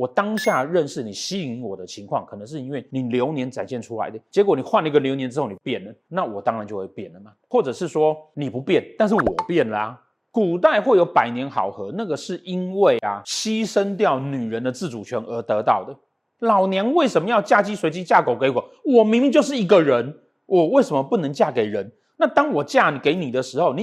我当下认识你、吸引我的情况，可能是因为你流年展现出来的。结果你换了一个流年之后，你变了，那我当然就会变了嘛。或者是说你不变，但是我变了啊。古代会有百年好合，那个是因为啊，牺牲掉女人的自主权而得到的。老娘为什么要嫁鸡随鸡，嫁狗给狗？我明明就是一个人，我为什么不能嫁给人？那当我嫁给你的时候，你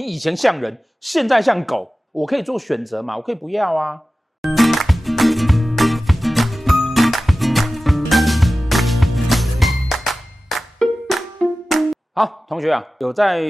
以前像人，现在像狗，我可以做选择嘛？我可以不要啊。好，同学啊，有在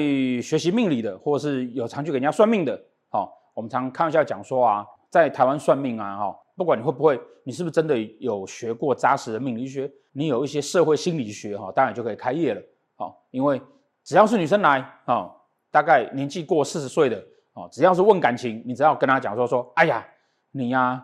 学习命理的，或者是有常去给人家算命的，好、哦，我们常开玩笑讲说啊，在台湾算命啊，哈、哦，不管你会不会，你是不是真的有学过扎实的命理学，你有一些社会心理学，哈、哦，当然就可以开业了，好、哦，因为只要是女生来，啊、哦，大概年纪过四十岁的，哦，只要是问感情，你只要跟她讲说说，哎呀，你呀、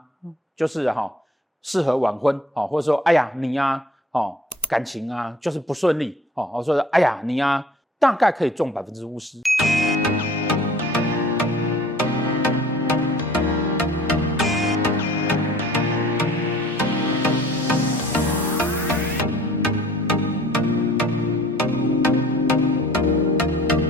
就是哈、哦，适合晚婚，哦，或者说，哎呀，你呀、啊，哦。感情啊，就是不顺利哦。我说的，哎呀，你啊，大概可以中百分之五十。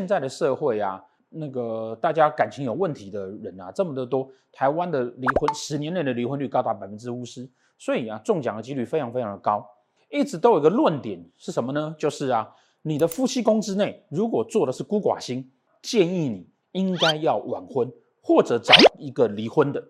现在的社会啊，那个大家感情有问题的人啊，这么的多。台湾的离婚十年内的离婚率高达百分之五十，所以啊，中奖的几率非常非常的高。一直都有一个论点是什么呢？就是啊，你的夫妻宫之内如果做的是孤寡星，建议你应该要晚婚或者找一个离婚的。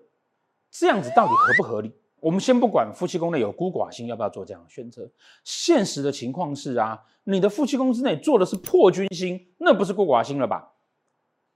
这样子到底合不合理？我们先不管夫妻宫内有孤寡星要不要做这样的选择，现实的情况是啊，你的夫妻宫之内做的是破军星，那不是孤寡星了吧？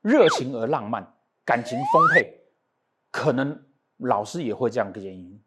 热情而浪漫，感情丰沛，可能老师也会这样建议你。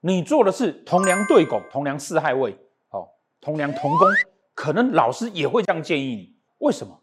你坐的是同梁对拱，同梁四害位，哦，同梁同宫，可能老师也会这样建议你。为什么？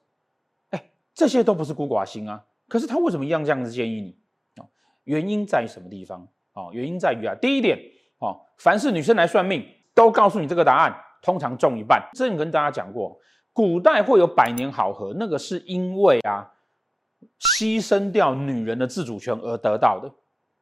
哎，这些都不是孤寡星啊，可是他为什么一样这样子建议你？哦，原因在于什么地方？哦，原因在于啊，第一点，哦，凡是女生来算命，都告诉你这个答案，通常中一半。之前跟大家讲过，古代会有百年好合，那个是因为啊，牺牲掉女人的自主权而得到的。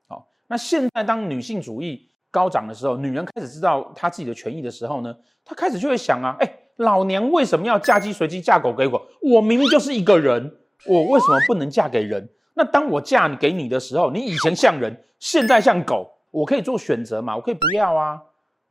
哦，那现在当女性主义高涨的时候，女人开始知道她自己的权益的时候呢，她开始就会想啊，哎，老娘为什么要嫁鸡随鸡，嫁狗给狗？我明明就是一个人，我为什么不能嫁给人？那当我嫁给你的时候，你以前像人，现在像狗，我可以做选择嘛？我可以不要啊？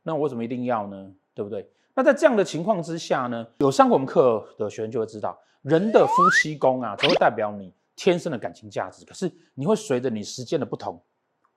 那我怎么一定要呢？对不对？那在这样的情况之下呢，有上过我们课的学生就会知道，人的夫妻宫啊，都会代表你天生的感情价值。可是你会随着你时间的不同，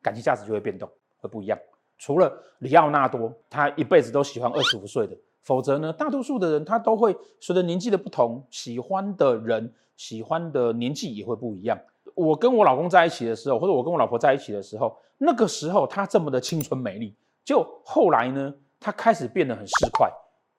感情价值就会变动，会不一样。除了里奥纳多，他一辈子都喜欢二十五岁的，否则呢，大多数的人他都会随着年纪的不同，喜欢的人、喜欢的年纪也会不一样。我跟我老公在一起的时候，或者我跟我老婆在一起的时候，那个时候她这么的青春美丽，就后来呢，她开始变得很市侩，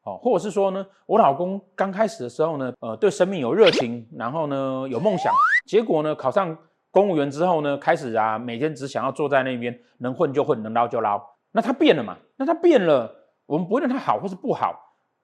哦，或者是说呢，我老公刚开始的时候呢，呃，对生命有热情，然后呢有梦想，结果呢考上公务员之后呢，开始啊每天只想要坐在那边，能混就混，能捞就捞，那他变了嘛？那他变了，我们不论他好或是不好，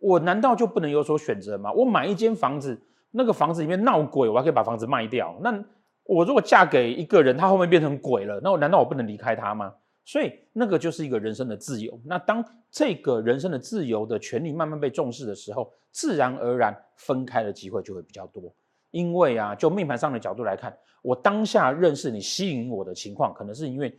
我难道就不能有所选择吗？我买一间房子，那个房子里面闹鬼，我还可以把房子卖掉，那。我如果嫁给一个人，他后面变成鬼了，那我难道我不能离开他吗？所以那个就是一个人生的自由。那当这个人生的自由的权利慢慢被重视的时候，自然而然分开的机会就会比较多。因为啊，就命盘上的角度来看，我当下认识你、吸引我的情况，可能是因为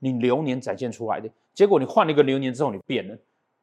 你流年展现出来的。结果你换了一个流年之后，你变了，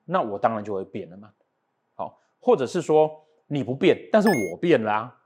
那我当然就会变了嘛。好，或者是说你不变，但是我变了啊。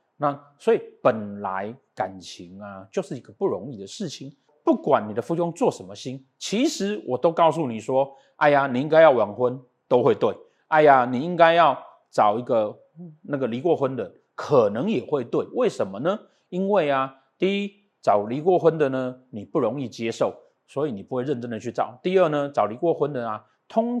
那所以本来感情啊，就是一个不容易的事情。不管你的夫兄做什么心，其实我都告诉你说，哎呀，你应该要晚婚都会对。哎呀，你应该要找一个那个离过婚的，可能也会对。为什么呢？因为啊，第一，找离过婚的呢，你不容易接受，所以你不会认真的去找。第二呢，找离过婚的啊，通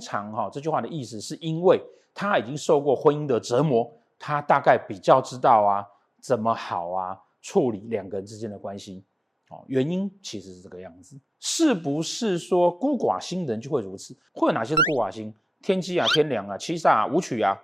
常哈、这句话的意思是因为他已经受过婚姻的折磨，他大概比较知道啊。怎么好啊？处理两个人之间的关系，哦，原因其实是这个样子。是不是说孤寡星人就会如此？会有哪些是孤寡星？天机啊、天梁啊、七煞啊、武曲啊，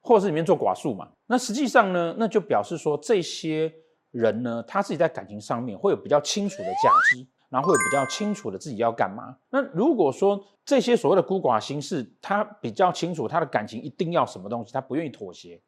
或者是里面做寡数嘛？那实际上呢，那就表示说这些人呢，他自己在感情上面会有比较清楚的价值，然后会有比较清楚的自己要干嘛。那如果说这些所谓的孤寡星是他比较清楚他的感情一定要什么东西，他不愿意妥协。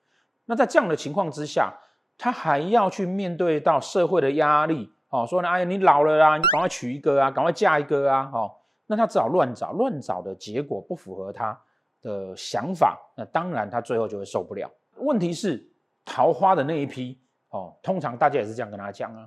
那在这样的情况之下，他还要去面对到社会的压力。哦，说呢，哎呀，你老了啦，你赶快娶一个啊，赶快嫁一个啊，哦，那他只好乱找，乱找的结果不符合他的想法，那当然他最后就会受不了。问题是桃花的那一批，哦，通常大家也是这样跟他讲啊，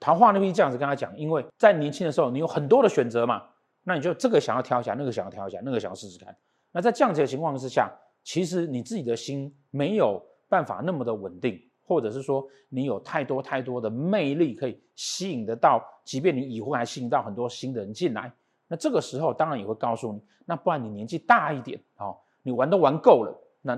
桃花那批这样子跟他讲，因为在年轻的时候你有很多的选择嘛，那你就这个想要挑一下，那个想要挑一下，那个想要试试看。那在这样子的情况之下，其实你自己的心没有办法那么的稳定。或者是说你有太多太多的魅力可以吸引得到，即便你已婚还吸引到很多新的人进来，那这个时候当然也会告诉你，那不然你年纪大一点哦，你玩都玩够了，那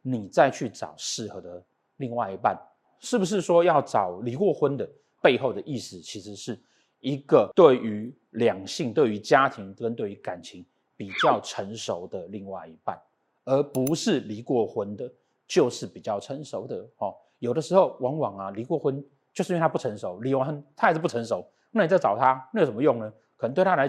你再去找适合的另外一半，是不是说要找离过婚的？背后的意思其实是一个对于两性、对于家庭跟对于感情比较成熟的另外一半，而不是离过婚的，就是比较成熟的哦。有的时候，往往啊，离过婚就是因为他不成熟，离完婚他还是不成熟，那你再找他，那有什么用呢？可能对他来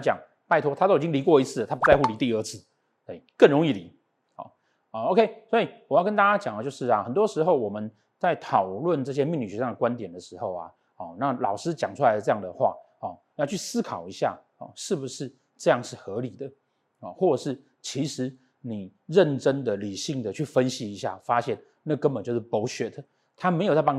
讲，拜托，他都已经离过一次了，他不在乎离第二次，对，更容易离。好，好，OK，所以我要跟大家讲的就是啊，很多时候我们在讨论这些命理学上的观点的时候啊，哦，那老师讲出来的这样的话，哦，要去思考一下，哦，是不是这样是合理的？啊，或者是其实你认真的、理性的去分析一下，发现那根本就是 bullshit。他没有在帮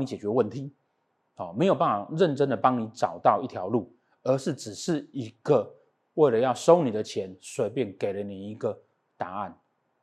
你解决问题，哦，没有办法认真的帮你找到一条路，而是只是一个为了要收你的钱，随便给了你一个答案，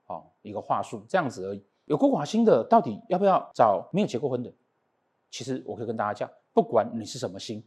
哦，一个话术这样子而已。有孤寡心的到底要不要找没有结过婚的？其实我可以跟大家讲，不管你是什么心，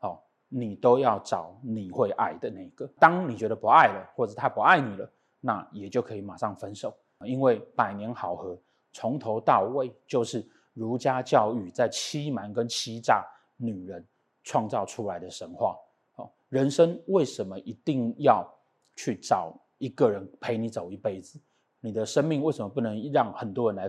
哦，你都要找你会爱的那个。当你觉得不爱了，或者他不爱你了，那也就可以马上分手，因为百年好合从头到尾就是。儒家教育在欺瞒跟欺诈女人创造出来的神话，哦，人生为什么一定要去找一个人陪你走一辈子？你的生命为什么不能让很多人来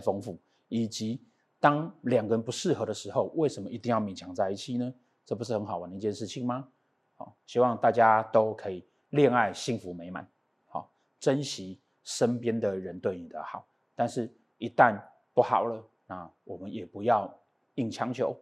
丰富？以及当两个人不适合的时候，为什么一定要勉强在一起呢？这不是很好玩的一件事情吗？好，希望大家都可以恋爱幸福美满，好，珍惜身边的人对你的好，但是一旦不好了。那我们也不要硬强求，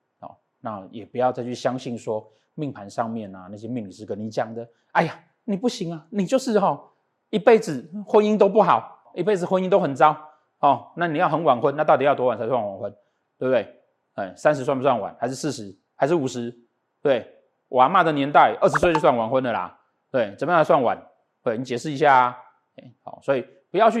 哦，那也不要再去相信说命盘上面啊那些命理师跟你讲的，哎呀，你不行啊，你就是哈、哦、一辈子婚姻都不好，一辈子婚姻都很糟，哦，那你要很晚婚，那到底要多晚才算晚婚，对不对？哎，三十算不算晚？还是四十？还是五十？对，我阿嬷的年代，二十岁就算晚婚的啦，对，怎么样才算晚？对，你解释一下啊，哎，好，所以。不要去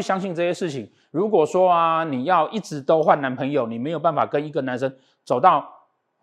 相信这些事情。如果说啊，你要一直都换男朋友，你没有办法跟一个男生走到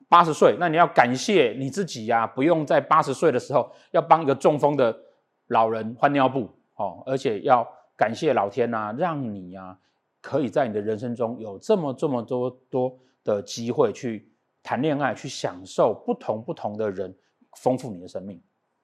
八十岁，那你要感谢你自己呀、啊，不用在八十岁的时候要帮一个中风的老人换尿布哦，而且要感谢老天呐、啊，让你呀、啊、可以在你的人生中有这么这么多多的机会去谈恋爱，去享受不同不同的人，丰富你的生命。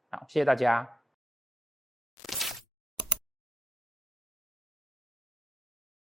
好，谢谢大家。